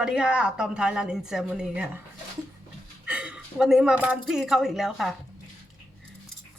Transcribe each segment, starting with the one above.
วัสดีค่ะตอมไทยแลนด์อินเจมนีค่ะ วันนี้มาบ้านพี่เขาอีกแล้วค่ะ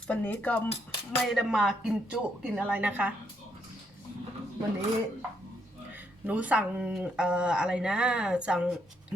วันนี้ก็ไม่ได้มากินจุกินอะไรนะคะ วันนี้หนูสั่งเอ่ออะไรนะ สั่ง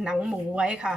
หนังหมูไว้ค่ะ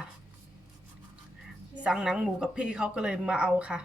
สั่งหนังหมูกับพี่เขาก็เลยมาเอาค่ะ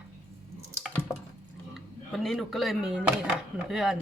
วันนี้หนูก็เลยมีนี่ค่ะเพื่อน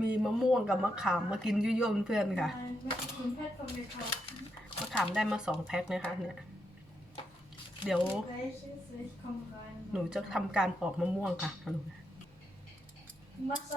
มีมะม่วงกับมะขามมากินยุ่ยๆเพื่อนค่ะ มะขามได้มาสองแพ็คนะคะเนี่ย เดี๋ยว หนูจะทำการปอกมะม่วงค่ะลุง machst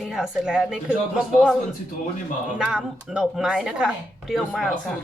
นี่ค่ะเสร็จแล้วนี่คือมะม่วงน้ำหนกไม้นะคะเปรี้ยวมากค่ะ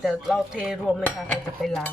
เดี๋ยวเราเทรวมเลยค่ะเราจะไปล้าง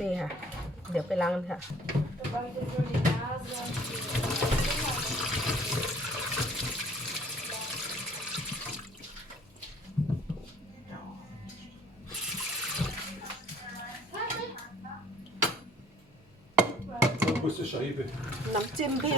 นี่ค่ะ เดี๋ยวไปล้างกันค่ะ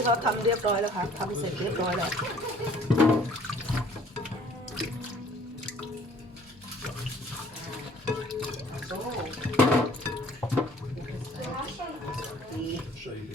พี่เขาทำเรียบร้อยแล้วค่ะทำเสร็จเรียบร้อยแล้ว Du hast schon Scheibe.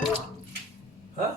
Ja. Hä?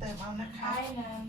เติมเอานะคะ einen.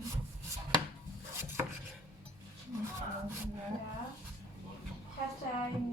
Ja. Ich hatte einen.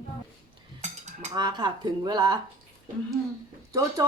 มาค่ะ ถึง เวลา โจโจ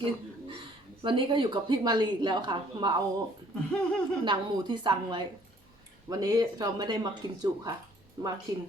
กิน วันนี้ก็อยู่กับพี่มารีอีกแล้วค่ะ มาเอาหนังหมูที่สั่งไว้ วันนี้เราไม่ได้มากินจุค่ะ มากิน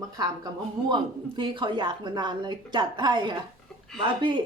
มะขามกับมะม่วง พี่เขาอยากมานานเลยจัดให้ค่ะมาพี่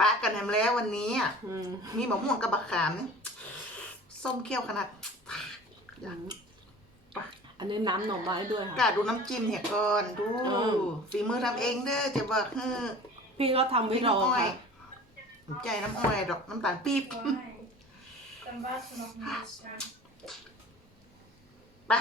ป้ากันแฮมแล้ววันนี้อะอืมมีมะม่วงกับบักขามนี่ส้มเคี้ยวขนาด อย่าง อันนี้น้ำหน่อไม้ด้วยค่ะกาดูน้ำจิ้มเนี่ยก่อนดูเออ ฝีมือทำเองเด้อจะบอกเฮ้อพี่ก็ทำไว้พี่รอน้ำอ้อยค่ะใจน้ำอ้อยดอกน้ำตาลปี๊บ Nein. Dann warst du noch ein bisschen. ไป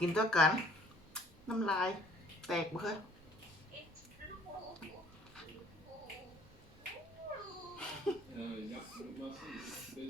กินตัวกันน้ำลาย แตกบ่เคย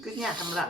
ก็เนี่ยทำละ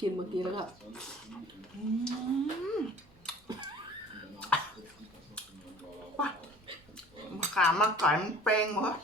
กินเมื่อกี้แล้วค่ะว้า มาขามมาก่อยมันเปรงหมด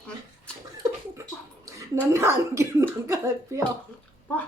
นานๆกินมันก็เลยเปรี้ยวว้า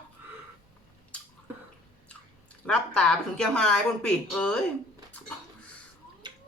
รับตาไปถึงเจ้าหายบนปีเอ้ย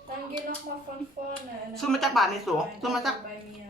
Dann geh noch mal von vorne. in der ซื้อมาจากบาทในสวนซื้อมาจาก bei mir.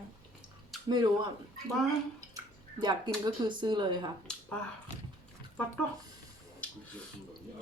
ไม่รู้อะ บ้าอยากกินก็คือซื้อเลยค่ะ ป้าปัดตัว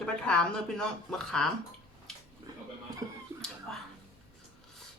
จะไปถามเลยพี่น้องมาขาม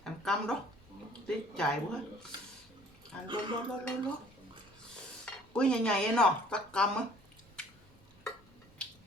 แอมกำดอกติดใจเว้ยอันโลโลโลโลโลกุ้ยใหญ่ๆเนาะสักกำมั้ง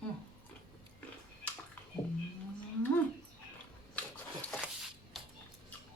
อืมอืม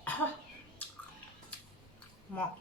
อะเหมาะ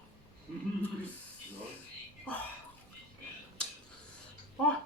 โอ้ย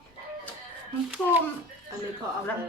มันส้ม อันนี้เขาเอา แต่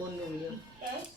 บนอย่างเดียว Echt?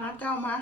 น้าเจ้ามา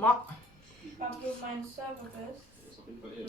เหมาะ Ob du mein Server bist?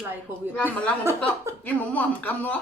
ไลโควิดร่างมาล่างมันก็กินหมูม่วงกำเนาะ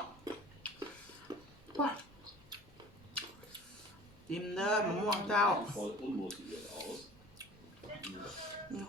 ว้าจิ้มเด้อมะม่วงเจ้า voll unmotiviert aus.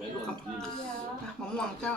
Wenn Du dann kommst. Liebes. Ja. มะม่วงเจ้า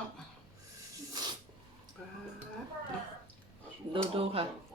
ดูดูค่ะ Das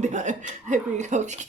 เดี๋ยวให้พี่เขากิน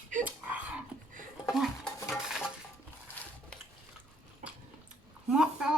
เหมาะเจ้า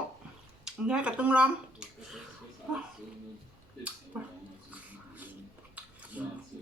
ย้ายกับตึงล้อม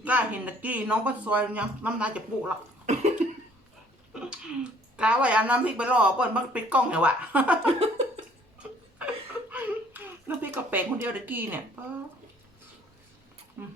กล้าเห็นตะกี้น้องบ้านซอยยังน้ำลาจะปุละกาไว้เอาน้ำพริกไปรอเปิดมันปิดกล้องเหรอวะ กกับเป็ดคนเดียวตะกี้เนี่ยป๊าอืม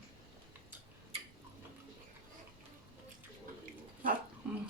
ครับอืม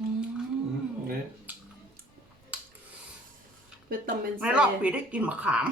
อืม Nee. วิตามินในซีรอบปีได้กินมะขาม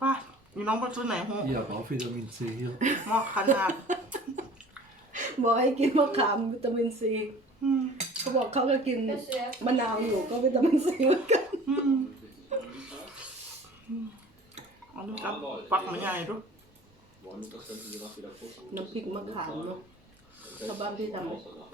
ป้ามีน้องไปซื้อไหนหู Ja, auch Vitamin C hier. เหมาะขนาดบอกให้กินมะขามวิตามินซีอืมเขาบอกเขาก็กิน Das erste. มะนาวอยู่ก็วิตามินซีเหมือนกันอืม เอาดูครับปักมันใหญ่ดู Wollen wir das ganze Nacht wieder pushen? น้ำพริกมะขามเนาะชาวบ้านที่ท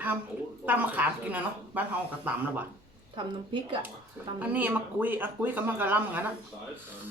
ทำตำมะขามกินนะเนาะบ้านเฮากับตำแล้ววะำทำน้ำพริกอะตำอันนี้มากุยอะกุยกับมันกะลำเหมือนกันนะ Zeit, dann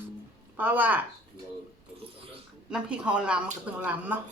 เพราะว่า nur versucht am besten. น้ำพริกเฮาลำกับตึงลำเนาะ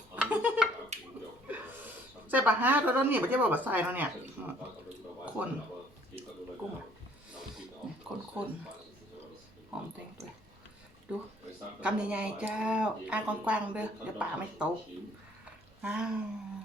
ใส่ปลาห้าตัวแล้วนี่ไม่ใช่บอกว่าใส่แล้วเนี่ยอืมคนกุ้งคนคนๆหอมเต็งเลย ดูกำใหญ่ๆเจ้าอ่างกว้างๆเด้อเดี๋ยวปลาไม่ตกอ้าว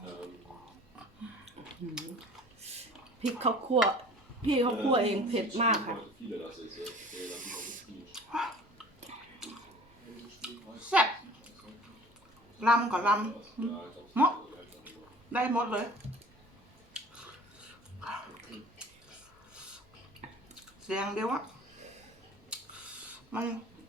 พริกเขาคั่วพี่เขาคั่วเองเผ็ดมากค่ะแซ่บลำกับลำหมาะได้หมดเลยเสียงเดียวอะมัน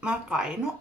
มาไก่เนาะ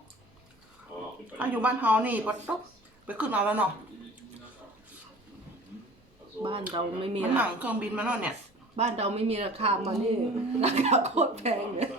Aber auf jeden Fall ถ้าอยู่บ้านเฮานี่ปะตุ๊บไปขึ้นเอาแล้วเนาะบ้านเราไม่มีมันหนัรางเครื่องบินมาเนาะเนี่ย บ้านเราไม่มีราคามานี่ราคาโคตรแพงเลย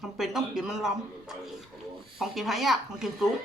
จำเป็นต้องกินมันล้ำของกินหายากของกินสูง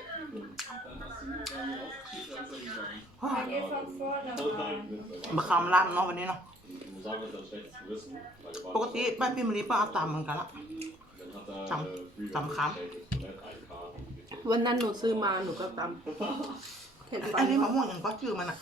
Man geht von vorne rein. มาคำล้ำเนาะวันนี้เนาะ Ich muss sagen, das ist ein schlechtes Gewissen, weil wir ป waren กติบ้านพี่มะลิป้าเอาตามเหมือนกันละ dann hat er Tam- äh, Freeway Tam Kram. gestellt, das Toilette einkarten. วันนั้นหนูซื้อมาหนูก็ตำเผ็ดอันฟัอันนนี้มะม่วงอย่างก็ชื่อมันอะ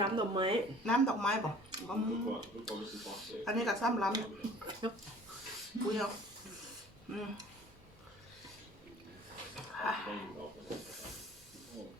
น้ำดอกไม้ น้ำดอกไม้บอกอืม Super, super bisschen Fachsee. อันนี้กับซ้ำล้ำปุ้ยเอาอืม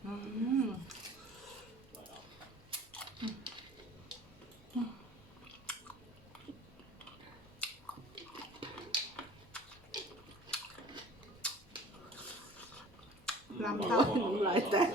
อืมลำเต้า น้ำลายแตก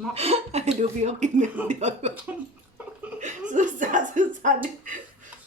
เนาะ ให้ดูพี่เขากินอย่าง เดียวซื้อซาซื้อซานี่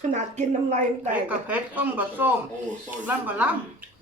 ขนาดกินน้ำลายยังแตเผ็ดกกับเผ็ดส้มกับส้ม Oh, sorry. Lamm mal Lamm.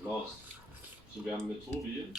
Lost. So, wir haben mit Tobi. hm,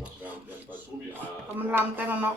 Was, wir haben, wir haben bei Tobi. Äh, แต่มันลำแต่ละเนาะ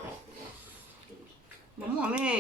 มะม่วงนี่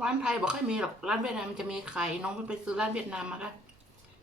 ร้านไทยบอกให้มีหรอกร้านเวียดนามมันจะมีไข่น้องไปซื้อร้านเวียดนามมากัน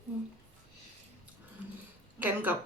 อืมแกนกับ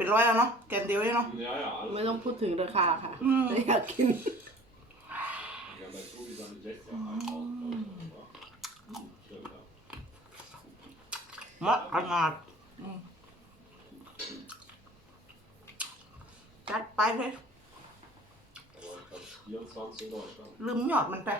เป็นร้อยแล้วเนาะแกนเดียวเองเนาะ ja, ja, alles. ไม่ต้องพูดถึงราคาค่ะอืม แต่อยากกิน Wir haben bei Tobi seine 60 Einkauf. Stimmt, ja. เหมาะขนาดอืมจัดไปเลย Aber ich glaube, 24 in Deutschland. ลืมยอดมันไป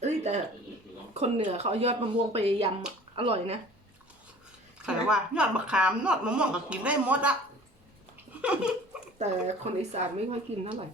เอ้ยแต่คนเหนือเขาเอายอดมะม่วงไปยำอะอร่อยนะ ใครว่ายอดมะขามยอดมะม่วงก็กินได้หมดอะแต่คนอีสานไม่ค่อยกินเท่าไหร่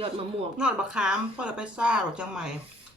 ยอดมะม่วงยอดมะขามเพื่อไปซ่าหรือจังใหม่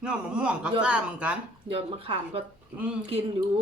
ยอดมะม่วงก็ซ่าเหมือนกันยอดมะขามก็อืมกินอยู่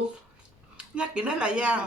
เนี่ยกินได้หลายอย่าง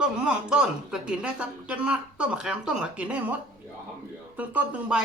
ต้นมะม่วงต้นก็กินได้สักจนมากต้นมะขามต้นก็กินได้หมด Ja, haben wir. ตึงต้นตึงใบ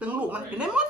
ตึงลูกมันกินได้หมด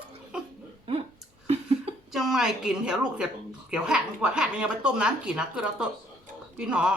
จังไม่กินแถวลูกแถวแถวแหกดีกว่าแหกยังไงไปต้มน้ำกินนะคือเราต้นพี่น้อง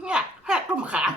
เนี่ยแหกต้มมะขาม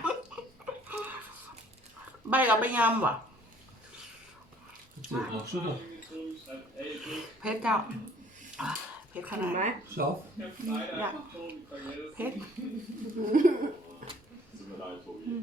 ใบกับใบยำว่ะ Zählt noch Sugar. เพชรเจ้าอะเพชรขเห็นาดนไหม Scharf. อยากเพชร Tut mir leid, Tobi.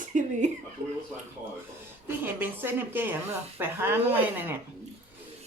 ชิลี Ach, Tobi muss mal einen Vorhalt machen. ที่เห็นเป็นเส้นเนี่ยเจ๊อย่างเนื้อไปห้าหน่วยเนี่ยเนี่ย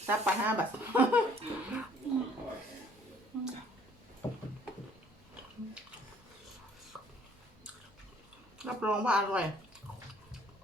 ซับไปห้าบาท รับรองว่าอร่อย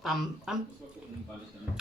ตำอัน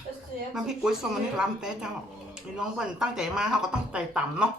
Bist du jetzt น้ำพริกกุ้ยส้มอันนี้ล้ำแต่จังหรอกนี่น้องเปิ้ลตั้งใจมาเขาก็ต้องใจต่ำเนาะ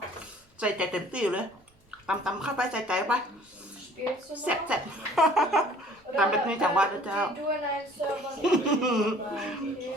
ใจใจเต็มที่เลยตำตำเข้าไปใจใจไป spielst du แซ่บ noch? แซ่บ Oder Damit nicht am Warten, die ja. du in einen Server nicht okay.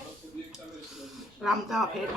ลำเจ้าเพชร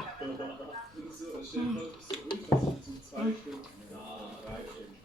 So, stell dir vor, du bist so unversucht, so zwei Stunden. Ja, drei Stunden.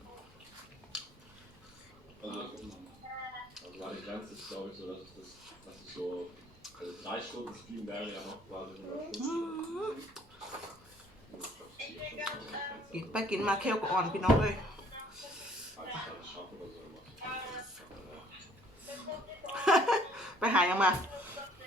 Also, also war nicht ganz, das ist glaube ich so, dass ich das, dass ich so, also drei Stunden Stream wäre ja noch quasi 100 Stunden. กินไปกินมาเคี้ยวก็อ่อนพี่น้องเลย Falls ich das schaffe oder so immer. ไปหายังมา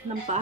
น้ำปลา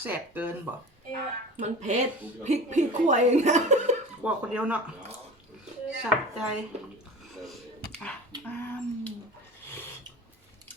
แสบเกินบ่ Ja. มันเผ็ดพริกพริกขั่วเองนะบอกคนเดียวเนาะ Ja, สับใจอะอ้าม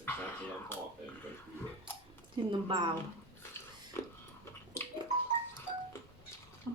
das schafft ihr dann auch, wenn du Spiele. ชิมน้ำเปล่า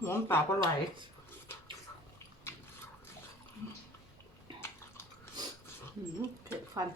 หัวมันปากก็ไหลเผ็ดฟัน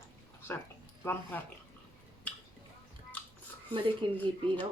แสบลำครับไม่ได้กินกี่ปีแล้ว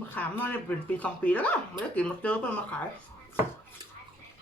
มะขามน้อยเนี่ยเป็นปีสองปีแล้วนะไม่ได้กินมาเจอเพิ่นมาขาย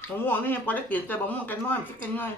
มะม่วงนี่พอได้กินแต่มะม่วงกันน้อยมันจะกินง่าย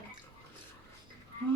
อื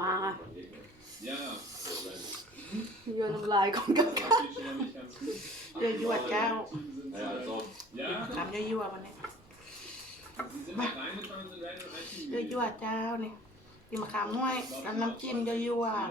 bei den- Mara. Ja, ja, so sein. เยื่อน้ำลายของกัน Das geht schon mal nicht ganz gut. เยอะยวดเจ้า Ja, also, ja, ขามเยอะยวดวันนี้ sie sind halt reingefahren, sind random เยอะ IT ยวดเจ้านี่กินมะขามน้อยกับน้ำจิ้มเยอะยวด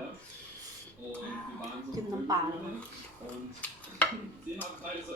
Und wir waren so จิ้มน้ำปลาเลย und sie haben beide so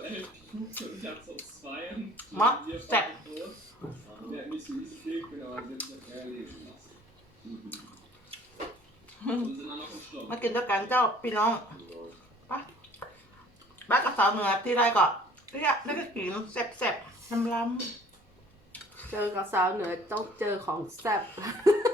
มากินด้วยกันเจ้าพี่น้องไปบ้านกับสาวเหนือที่ไรก่อนเนี่ยนี่ก็กินแซ่บๆน้ำล้เจอกับสาวเหนือต้องเจอของแซ่บ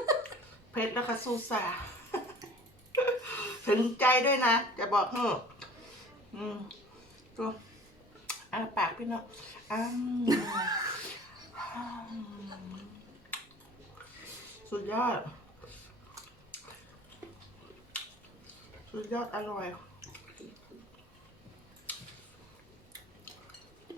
ำเพชรแล้วก็ซูซาถึงใจด้วยนะ จะบอกเฮ้ออืมตัวอ่าปากพี่น้องอ้ามสุดยอด สุดยอดอร่อย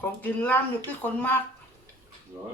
ของกินล่ำอยู่ที่คนมาก Ja.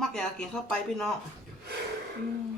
มักอยากกินเข้าไปพี่น้องอืม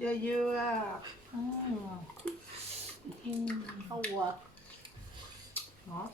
เยอะๆอะอืมอืมเข้าวัวเนาะ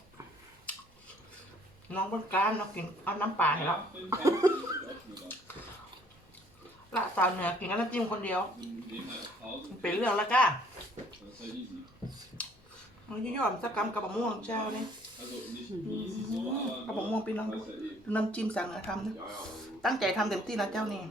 น้องบนกลารน้องกินเอาน้ำปลาให้เรา Ja, bin ich auch. ละสาวเหนือกินกับน้ำจิ้มคนเดียว In dem halt Pause. มันเป็นเรื่องแล้วก้า Das ist halt easy. มันจะยอมสักกรรมกับมะม่วงเจ้าเนี่ย Also nicht easy so, aber. กับมะม่วงพี่น้องดู weiß ja eh. ดูน้ำจิ้มสั่งเหนือทำนะ Ja, ja. ตั้งใจทำเต็มที่นะเจ้านี่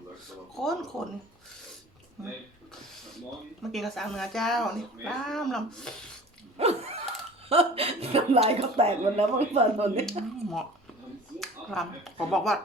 คนคน Hey, morgen มากินกับสาวเหนือเจ้านี่ล้ำลน้ำลายเขาแตกหมดแล้วบางตอนตอนนี้ำเหมาะ so ลำผมบอกว่า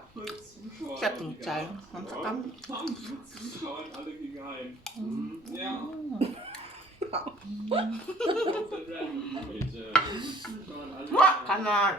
Zuschauer. แซ่บถึงใจมันสักกรรม Zuschauern alle gegen einen. Ja. Mit, äh, Zuschauern alle ว่าข gegen einen. นาด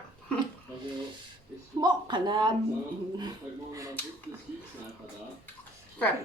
Also, ich เหมาะขนาด heute Morgen war wirklich viel Sniper da. แซ่บ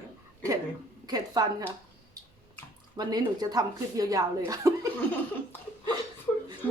เข็ดเข็ดฟันค่ะ วันนี้หนูจะทำคลิปยาวๆเลยค่ะ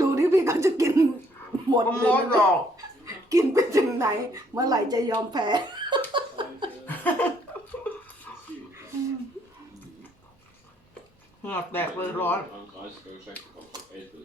ดูที่พี่เขาจะกินหมดมะเลม่วงยดอก กินไปถึงไหน เมื่อไหร่จะยอมแพ้ เหงือกแดกเลยร้อน Frankreich geschenkt bekommen von Apple.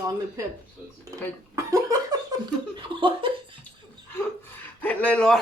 ร้อนหรือเผ็ด Das hört sich เผ็ดเผ็ดเลยร้อน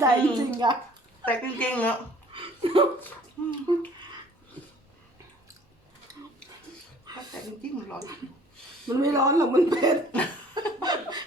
ใจจริงๆอะแต่จริงๆเนอะแต่จริงๆมันร้อน มันไม่ร้อนหรอกมันเผ็ด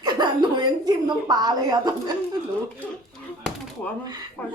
ขนาดหนูยังจิ้มน้ำปลาเลยค่ะตอนนั้นหนูหัวมัน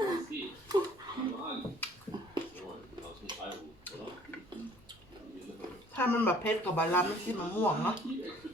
ถ้ามันแบบเผ็ดกับบาลามไม่ใช่มะม่วงเนาะ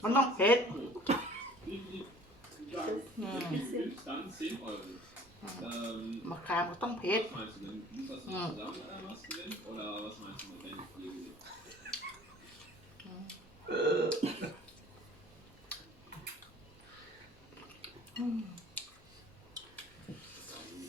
มันต้องเผ็ดมะขามก็ต้องเผ็ด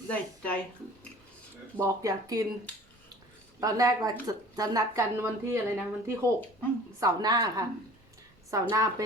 ได้ใจ บอกอยากกิน ตอนแรกว่าจะจะนัดกันวันที่อะไรนะ วันที่หกเสาร์หน้าค่ะ เสาร์หน้าไป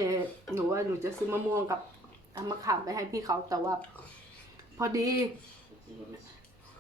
หนูว่าหนูจะซื้อมะม่วงกับมะขามไปให้พี่เขาแต่ว่า พอดี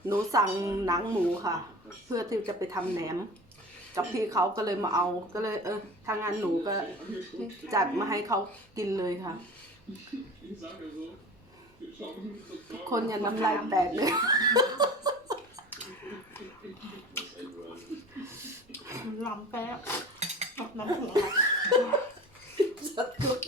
หนูสั่งหนังหมูค่ะ เพื่อที่จะไปทำแหนม กับพี่เขาก็เลยมาเอาก็เลย เออทางงานหนูก็จัดมาให้เขากินเลยค่ะ ทุกคนอย่าน้ำลายแตกเลยลำแป๊บน้ำหัวสักทุก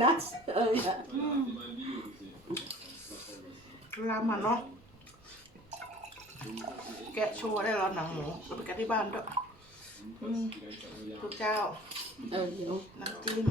นัสเอออะลำมันเนาะแกะโชัวได้แล้วหนังหมูเอาไปแกะที่บ้านด้วยอืมทุกเจ้า เออเดี๋ยวน้ำจิ้ม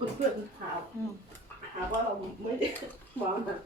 เดี๋ยวเพื่อนๆหาอืมหาว่าเราไม่ได้มาหนัก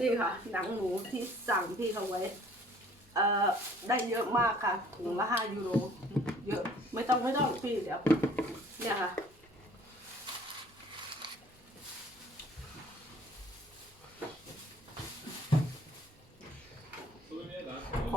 นี่ค่ะ หนังหมูที่สั่งพี่เขาไว้ เอ่อได้เยอะมากค่ะถุงละห้ายูโรเยอะ ไม่ต้องไม่ต้องพี่เดี๋ยวเนี่ยค่ะ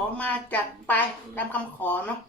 อมาจัดไปตามคำขอเนาะ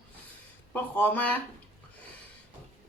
พอขอมา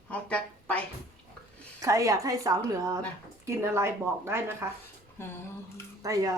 เอาจัดไป ใครอยากให้สาวเหนือนะกินอะไรบอกได้นะคะ อืมแต่อย่า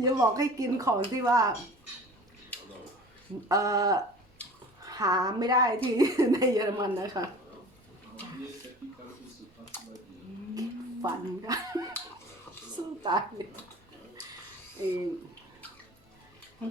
อย่าบอกให้กินของที่ว่า เอ่อ หาไม่ได้ที่ ในเยอรมันนะคะฝันกัน สู้ตายเลยเออ มัน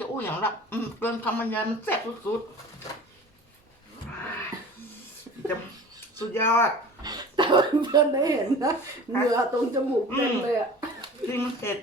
จะอู้อย่างละอืมเกินคำบรรยายมันแซ่บสุดๆจะสุดยอดแต่เพื่อนได้เห็นนะเหงื่อตรงจมูกเต็มเลยอะที่มันเผ็ด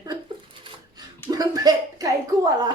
มันเผ็ดไข่คั่วล่ะ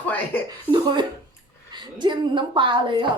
ไข่หนูจิ้มน้ำปลาเลยอะ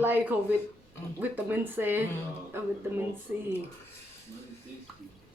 ไล่โควิด วิตามินซีเอ่อวิตามินซี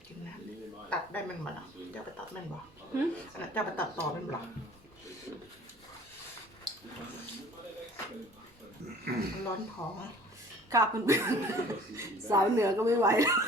กินนะตัดได้แมันบ่เนาะเจ้าไปตัดแมันบ่อันนั้นเจ้าไปตัดต่อแมันบ่ร้อนท้องค่ะเพื่อนๆสาวเหนือก็ไม่ไหวแล้ว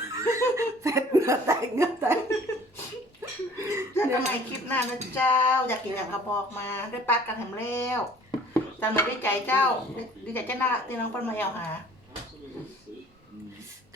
เผ็ดเหงื่อแตกเหงื่อแตกเจอกันใหม่คลิปหน้านะเจ้า อยากกินอย่างกระบอกมาได้ปักกันแถมแล้วแต่หนูดีใจเจ้าดีใจเจ้าน่ารักที่น้องเปิ้ลมาเอาหา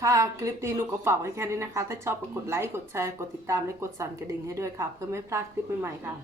ค่ะคลิปนี้ลูกก็ฝากไว้แค่นี้นะคะ ถ้าชอบก็กดไลค์ กดแชร์ กดติดตาม และกดสั่นกระดิ่งให้ด้วยค่ะ เพื่อไม่พลาดคลิปใหม่ๆค่ะ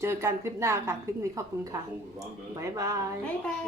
เจอกันคลิปหน้าค่ะ คลิปนี้ขอบคุณค่ะ บ๊ายบาย บ๊ายบา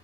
ย